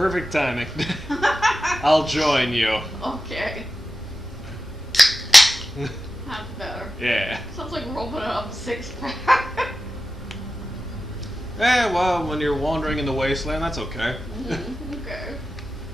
Perfect timing. I'll join you. Okay. That's better. Yeah. Sounds like we're opening up a six pack. Eh, well, when you're wandering in the wasteland, that's okay. okay.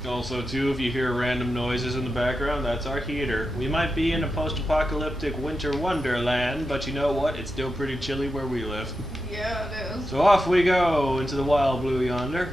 Also, too, if you hear random noises in the background, that's our heater. We might be in a post-apocalyptic winter wonderland, but you know what? It's still pretty chilly where we live. Yeah, it is. So off we go into the wild blue yonder.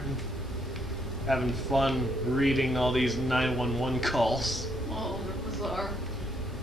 Having fun reading all these 911 calls. Oh, they're bizarre.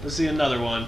Let's see another one.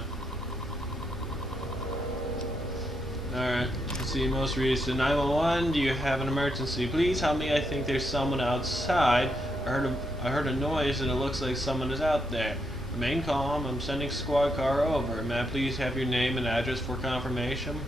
Alright, let's see, most recent 911. Do you have an emergency? Please help me. I think there's someone outside. I heard a, I heard a noise and it looks like someone is out there. Remain calm. I'm sending squad car over. May I please have your name and address for confirmation?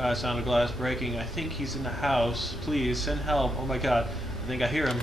Uh, sound of glass breaking. I think he's in the house. Please send help. Oh my god. I think I hear him.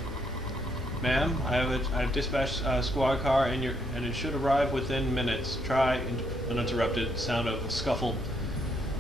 Ma'am, I have a, I have dispatched a squad car and your and it should arrive within minutes. Try in- uninterrupted sound of a scuffle.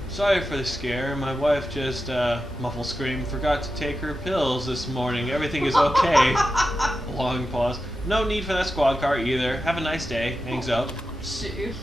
Sorry for the scare. My wife just uh, muffled scream forgot to take her pills this morning. Everything is okay. Long pause. No need for that squad car either. Have a nice day. Hangs up. Shoot.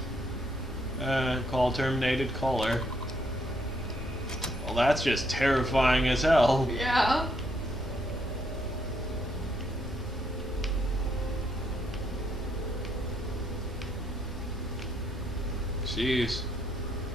Uh, call terminated. Caller. Well, that's just terrifying as hell. Yeah. Jeez.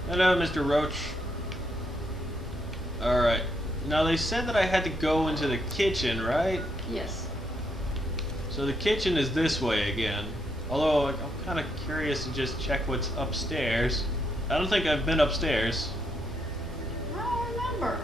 Hello, Mr. Roach. Alright. Now, they said that I had to go into the kitchen, right? Yes. So the kitchen is this way again. Although, I'm kind of curious to just check what's upstairs. I don't think I've been upstairs. I don't remember.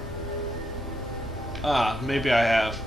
Ah, maybe I have.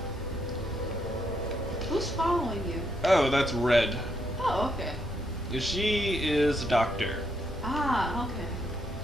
Who's following you? Oh, that's Red. Oh, okay. She is a doctor. Ah, okay.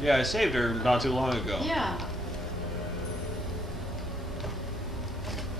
Yeah, I saved her not too long ago. Yeah.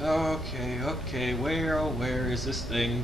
Okay, okay, where, oh, where is this thing?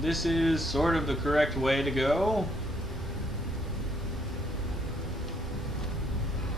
This is sort of the correct way to go.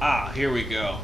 Ah, here we go.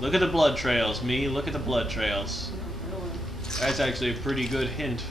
Look at the blood trails, me. Look at the blood trails. That's actually a pretty good hint.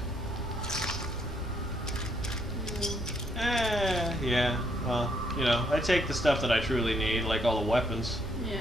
Mm, Eh, yeah. Well, you know, I take the stuff that I truly need, like all the weapons. yeah.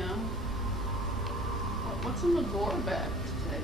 What's in the gore bag today?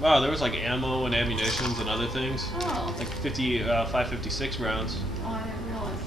Wow, there was like ammo and ammunitions and other things. Oh. Like 50, uh, 556 rounds. Oh, I didn't realize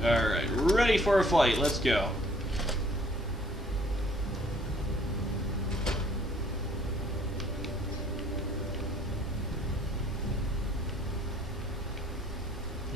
that. Alright, ready for a fight. Let's go.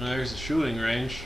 There's the shooting range.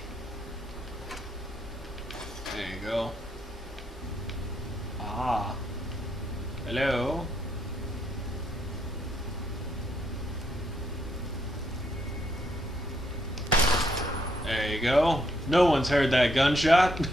There you go. Ah. Hello. There you go. No one's heard that gunshot.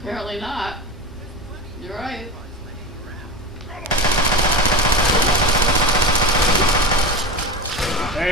Apparently not. You're right.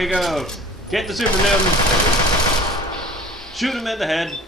There you go. Get the super nim. Shoot him in the head.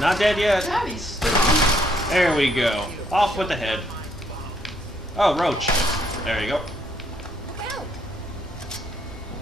Not dead yet. God, he's stupid. There we go. Off with the head. Oh, Roach. There you go.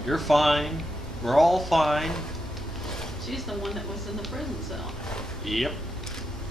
You're fine. We're all fine. She's the one that was in the prison cell. Yep.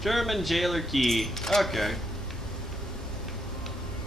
German jailer key. Okay.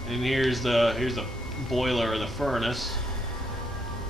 And here's the here's the boiler or the furnace.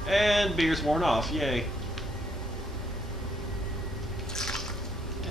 And beer's worn off. Yay.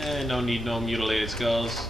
And no need no mutilated skulls.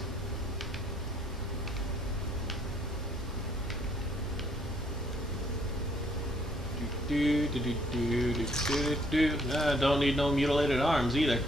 Do, do, do, do, do, do, do, do. Uh, don't need no mutilated arms either.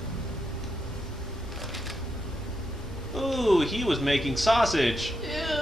Ooh, he was making sausage. Ew.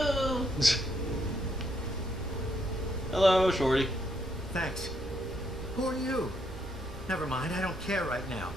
Hello, Shorty. Thanks. Who are you? Never mind, I don't care right now.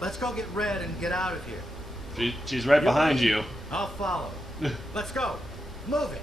Let's go get Red and get out of here. She, she's right behind you. I'll follow. Let's go. Move it.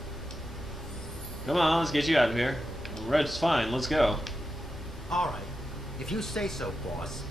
Come on, let's get you out of here. Red's fine, let's go. All right. If you say so, boss.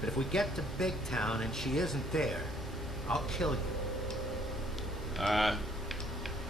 But if we get to Big Town and she isn't there, I'll kill you. Uh,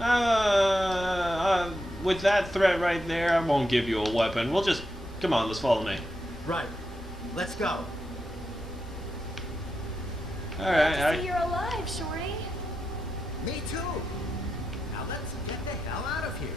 uh, uh, with that threat right there, I won't give you a weapon. We'll just, come on, let's follow me. Right. Let's go. Alright, Glad to see you're alive, Shorty. Me too. Now let's get the hell out of here.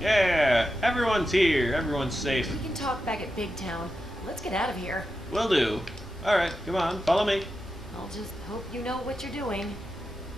yeah, everyone's here, everyone's safe. We can talk back at Big Town. Let's get out of here. Will do. Alright, come on, follow me. I'll just hope you know what you're doing.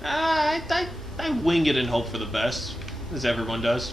I, I, I wing it and hope for the best, as everyone does.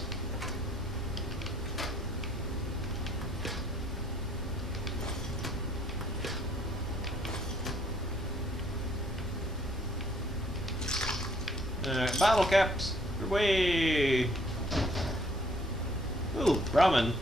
Alright, bottle caps, away! Ooh, ramen.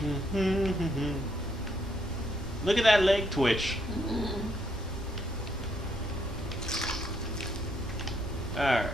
Look at that leg twitch. Mm-hmm. Alright.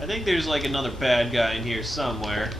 I think there's like another bad guy in here somewhere.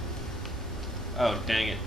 Oh, dang it.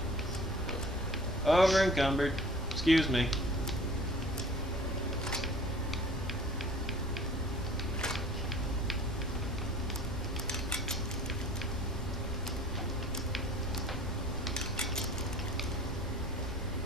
Over encumbered. Excuse me.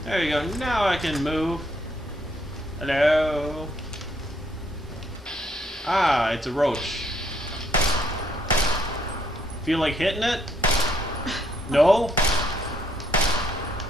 There you go. Now I can move. Hello. Ah, it's a roach. Feel like hitting it? No?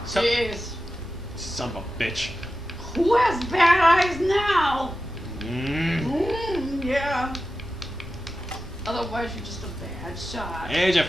Jeez. son of a bitch. Who has bad eyes now? Mm. Mm, yeah. Otherwise, you're just a bad shot. And you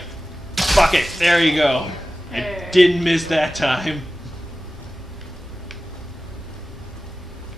fuck it. There you go. I Hey. didn't miss that time.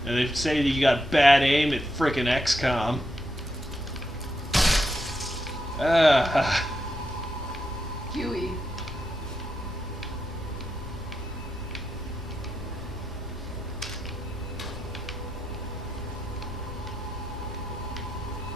And they say that you got bad aim at frickin' XCOM. Ah. Huey.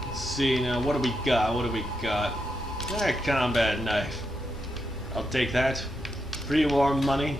Let's see now, what do we got? What do we got? Ah, combat knife. I'll take that. Pre-war money.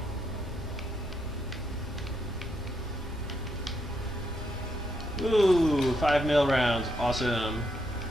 Ooh, five mil rounds. Awesome.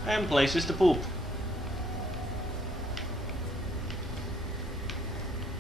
And places to poop.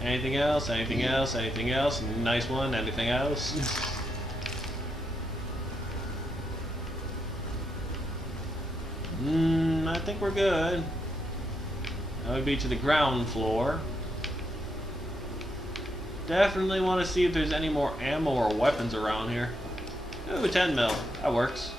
Anything else? Anything else? Anything else? Nice one. Anything else? Hmm, I think we're good. That would be to the ground floor. Definitely want to see if there's any more ammo or weapons around here. Ooh, 10 mil. That works.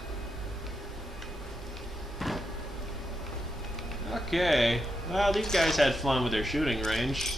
Okay. Well, these guys had fun with their shooting range.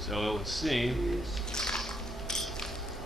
So it would seem.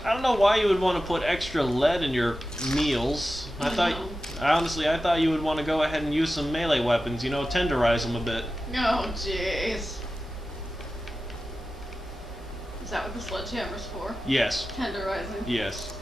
I don't know why you would want to put extra lead in your meals. I I thought, know. honestly, I thought you would want to go ahead and use some melee weapons. You know, tenderize them a bit. Oh, jeez. Is that what the sledgehammer's for? Yes, Tenderizing. yes.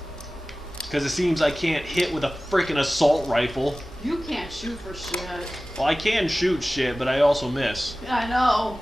Because it seems I can't hit with a freaking assault rifle. You can't shoot for shit. Well, I can shoot shit, but I also miss. Yeah, I know.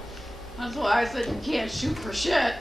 That's why I said you can't shoot for shit.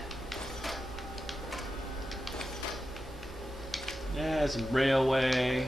Yeah, some railway.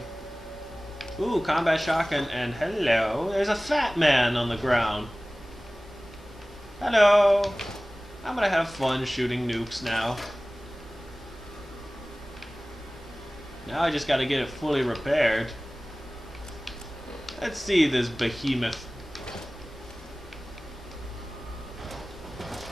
Ooh, combat shotgun, and hello, there's a fat man on the ground. Hello. I'm gonna have fun shooting nukes now. Now I just gotta get it fully repaired. Let's see this behemoth.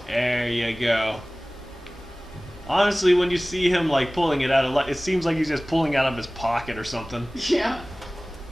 There you go. Honestly, when you see him like pulling it out of, it seems like he's just pulling out of his pocket or something. Yeah.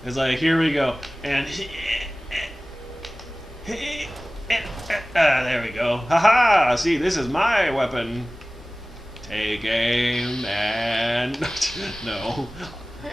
It's like, here we go, and ah, there we go. Haha! See, this is my weapon. Take aim and no.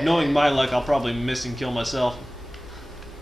Knowing my luck, I'll probably miss and kill myself.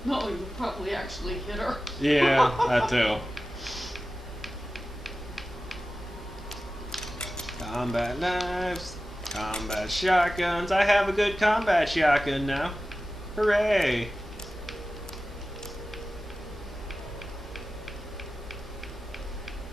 No, you probably actually hit her. Yeah, that too. Combat knives, combat shotguns. I have a good combat shotgun now. Hooray!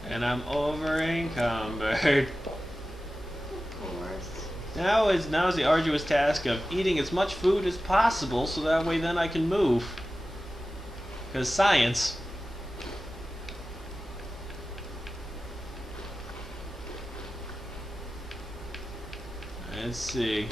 And I'm over encumbered. Of course. Now is now is the arduous task of eating as much food as possible so that way then I can move. Cause science. Let's see.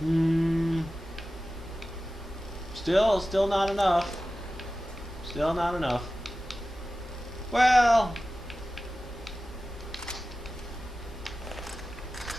Hmm. Still, still not enough. Still not enough. Well.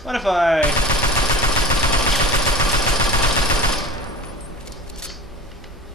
What if I.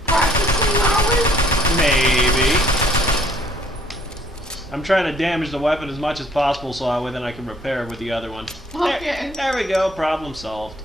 Practicing? Maybe. I'm trying to damage the weapon as much as possible so that way then I can repair it with the other one. Okay. There, there we go, problem solved.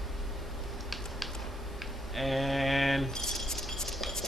And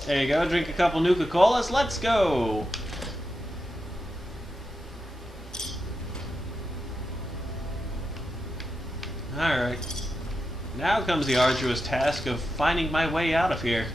there you go, drink a couple Nuka Colas, let's go! Alright. Now comes the arduous task of finding my way out of here.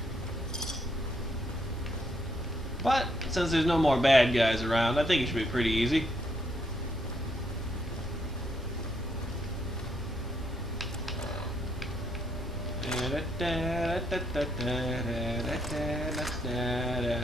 But since there's no more bad guys around, I think it should be pretty easy.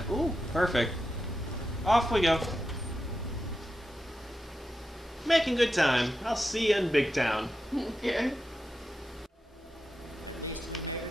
Ooh, perfect. Off we go. Making good time. I'll see you in Big Town. Okay.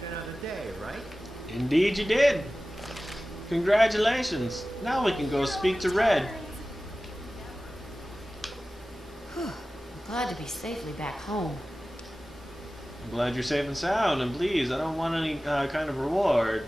Another day, right? Indeed you did. Congratulations. Now we can go speak to Red. Whew. I'm glad to be safely back home. I'm glad you're safe and sound, and please, I don't want any uh, kind of reward.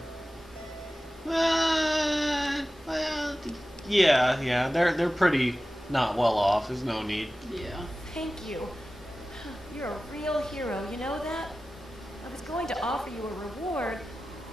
Uh, well, yeah, yeah, they're they're pretty not well off. There's no need. Yeah. Thank you. You're a real hero, you know that? I was going to offer you a reward,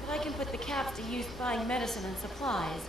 but I can put the caps to use buying medicine and supplies.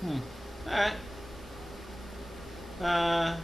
Hmm. All right. Uh,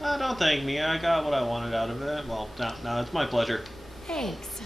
well, don't thank me. I got what I wanted out of it. Well, no, no, it's my pleasure. Thanks.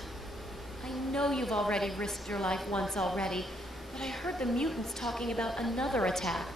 I know you've already risked your life once already, but I heard the mutants talking about another attack.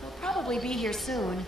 They'll probably be here soon.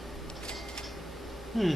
Hmm.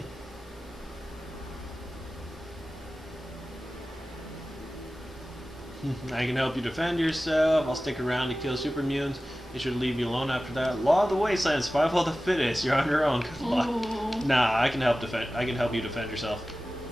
I can help you defend yourself. I'll stick around to kill super mutants. They should leave you alone after that. Law of the Wasteland, survival of the fittest. You're on your own. Good luck. Ooh. Nah, I can help defend. I can help you defend yourself.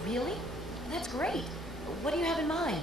Really? That's great. What do you have in mind?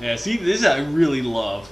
Yeah, see, this I really love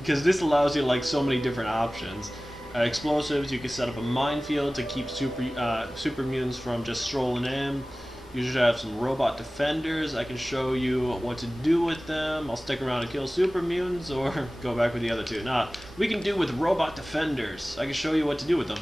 because this allows you like so many different options. Uh, explosives, you can set up a minefield to keep super uh, super mutants from just strolling in. You should have some robot defenders. I can show you what to do with them. I'll stick around and kill super mutants or go back with the other two. Nah, we can do with robot defenders. I can show you what to do with them.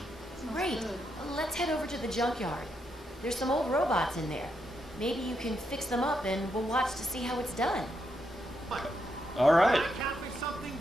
Great. Let's head over to the junkyard. There's some old robots in there. Maybe you can fix them up and we'll watch to see how it's done. All right. I count for something?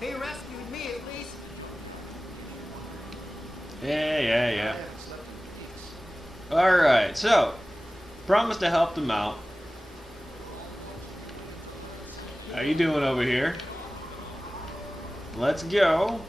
He rescued me at least. Yeah, yeah, yeah. All right. So, promise to help them out. How you doing over here? Let's go.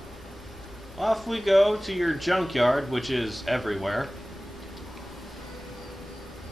Off we go to your junkyard, which is everywhere.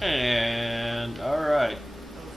And all right,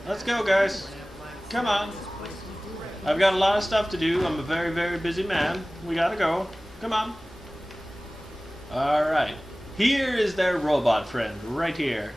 let's go, guys. Come on. I've got a lot of stuff to do. I'm a very, very busy man. We gotta go. Come on. All right. Here is their robot friend, right here.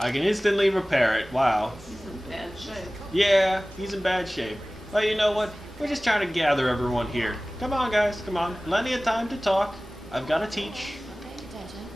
I can instantly repair it. Wow. He's in bad shape. Yeah, he's in bad shape. But you know what? We're just trying to gather everyone here. Come on, guys. Come on. Plenty of time to talk. I've got to teach.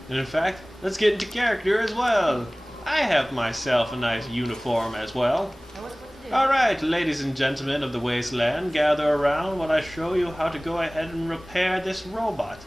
And in fact, let's get into character as well. I have myself a nice uniform as well. Show us what to. Alright, ladies and gentlemen of the wasteland, gather around while I show you how to go ahead and repair this robot.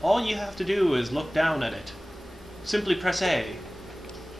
All you have to do is look down at it. Simply press A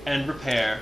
and repair.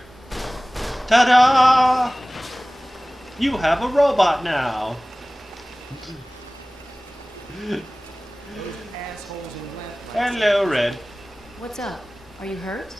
Ta-da! You have a robot now! Assholes in left. Hello, Red. What's up? Are you hurt?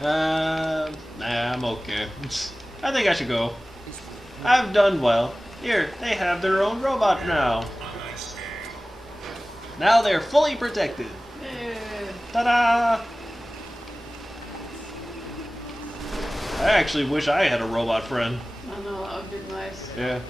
Uh, nah, I'm okay. I think I should go. I've done well. Here, they have their own robot now. Now they're fully protected. Yeah. Ta-da! I actually wish I had a robot friend. I know, that would be nice. Yeah.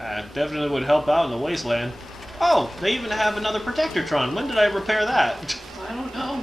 Uh, definitely would help out in the wasteland. Oh, they even have another Protectortron. When did I repair that? I don't know.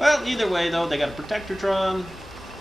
well, either way though, they got a Protectortron.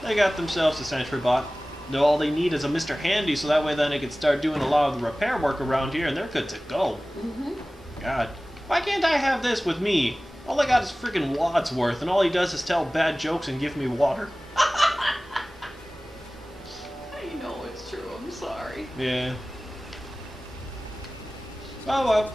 They got themselves a Sentry Bot. Now all they need is a Mr. Handy, so that way then they can start doing a lot of the repair work around here, and they're good to go. Mm-hmm. God, why can't I have this with me? All I got is freaking Wadsworth, and all he does is tell bad jokes and give me water. I know it's true. I'm sorry. Yeah. Oh well,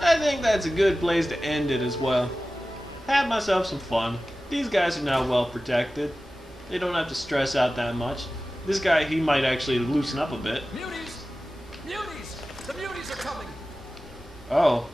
I think that's a good place to end it as well. Had myself some fun. These guys are now well protected. They don't have to stress out that much. This guy, he might actually loosen up a bit. Muties! Muties! The muties are coming! Oh.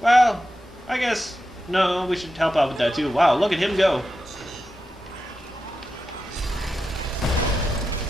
Well, I guess, no, we should help out with that too. Wow, look at him go.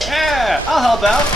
Yeah, I'll help out.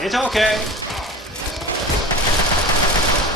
It's okay.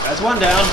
That's one down.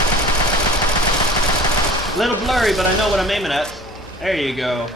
A Little blurry, but I know what I'm aiming at. There you go.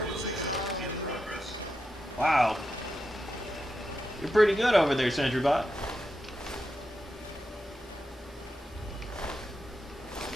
Wow. You're pretty good over there, SentryBot.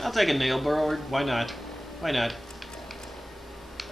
I'll take a nail burrower. Why not? Why not?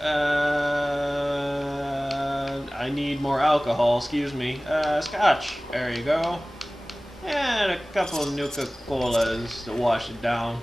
Uh, I need more alcohol. Excuse me. Uh, scotch. There you go. And a couple of Nuka Colas to wash it down.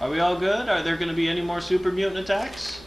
Are we all good? Are there going to be any more super mutant attacks?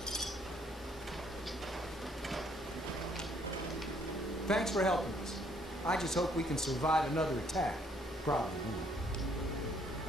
Thanks for helping us. I just hope we can survive another attack. Probably won't.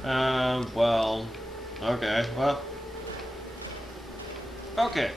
Um, well, okay, well. Okay.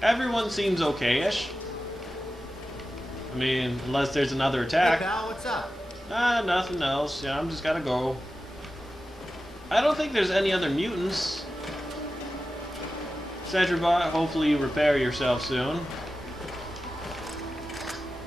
Everyone seems okay-ish. I mean, unless there's another attack. Hey, pal, what's up? Ah, nothing else. Yeah, I'm just gotta go. I don't think there's any other mutants. Sentry Bot, hopefully you repair yourself soon.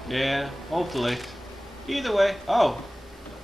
Yeah, hopefully. Either way. Oh,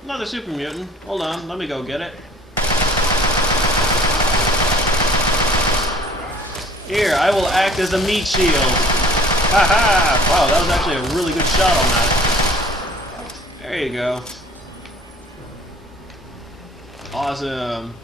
another super mutant. Hold on, let me go get it. Here, I will act as a meat shield. Haha! Wow, that was actually a really good shot on that. There you go. Awesome.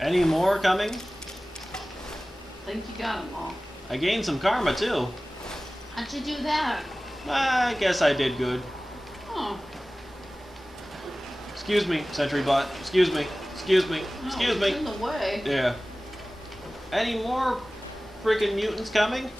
Any more coming? I think you got them all. I gained some karma too. How'd you do that? I guess I did good. Oh, Excuse me, Sentry Bot. Excuse me. Excuse me. no, Excuse it's me. in the way. Yeah. Any more freaking mutants coming?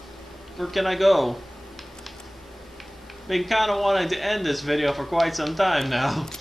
Where can I go? Been kinda wanting to end this video for quite some time now.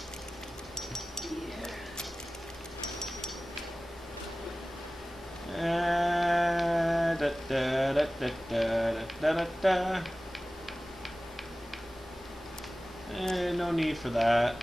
Eh, no need for that.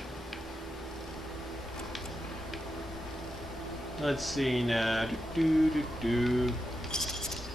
Let's see now. Do, do, do, do.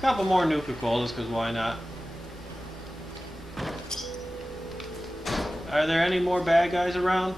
Couple more Nuka Colas, because why not? Are there any more bad guys around?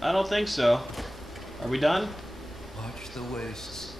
I don't think so. Are we done? Watch the wastes.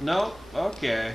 Nope, Okay.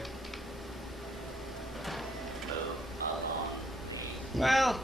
Well,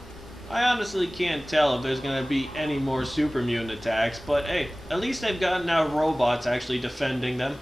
I honestly can't tell if there's gonna be any more super mutant attacks, but hey, at least they've gotten now robots actually defending them.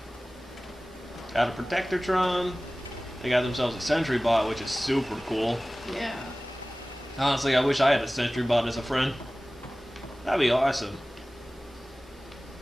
Got a Protectortron. They got themselves a Sentry Bot, which is super cool. Yeah. Honestly, I wish I had a Sentry Bot as a friend. That'd be awesome.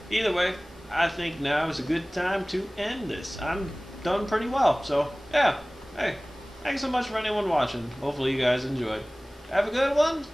Either way, I think now is a good time to end this. I'm done pretty well, so yeah. Hey, thanks so much for anyone watching. Hopefully you guys enjoyed. Have a good one.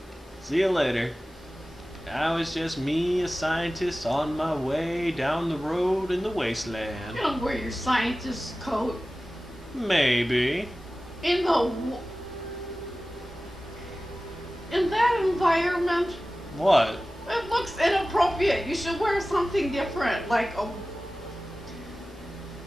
See you later. Now it's just me, a scientist, on my way down the road in the wasteland. You don't wear your scientist coat Maybe. in the in that environment. What? It looks inappropriate. You should wear something different, like a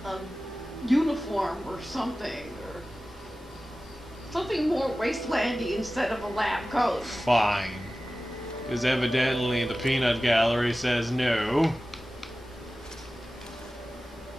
a uniform or something. Or Something more wastelandy instead of a lab coat. Fine. Because evidently the peanut gallery says no.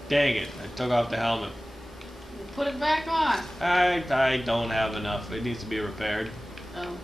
Dang it, I took off the helmet. Put it back on. I, I don't have enough. It needs to be repaired. Oh,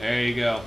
There you go.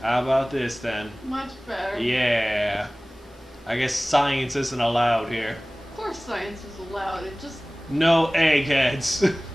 How about this then? much better. Yeah. I guess science isn't allowed here. Of course science is allowed. It just No eggheads.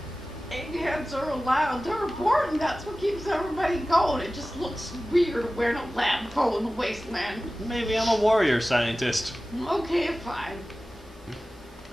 eggheads are allowed. They're important. That's what keeps everybody going. It just looks weird wearing a lab coat in the wasteland. Maybe I'm a warrior scientist. Okay, fine.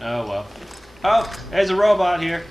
Oh well. Oh, there's a robot here.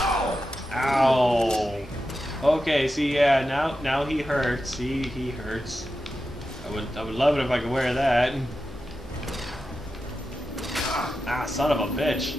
Oh. Ow. Okay, see, yeah, now now he hurts. See, he hurts. I would I would love it if I could wear that. Ah, son of a bitch.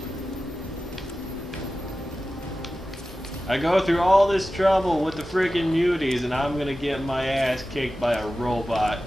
I go through all this trouble with the freaking muties and I'm gonna get my ass kicked by a robot.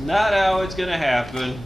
Not how it's gonna happen.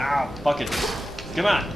Ow, fuck it. Come on.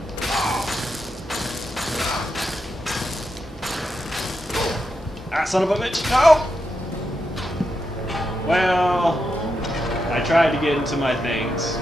Ah, son of a bitch. No! Well, I tried to get into my things.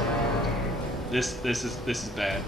This, this is, this is bad.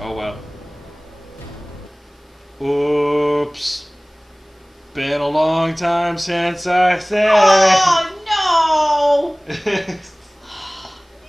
Oh well. Oops. Been a long time since I said. Oh no!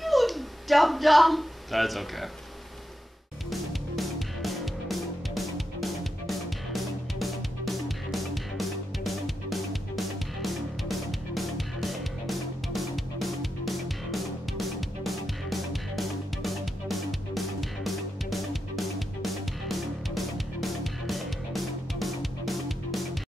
You dumb dumb. That's okay.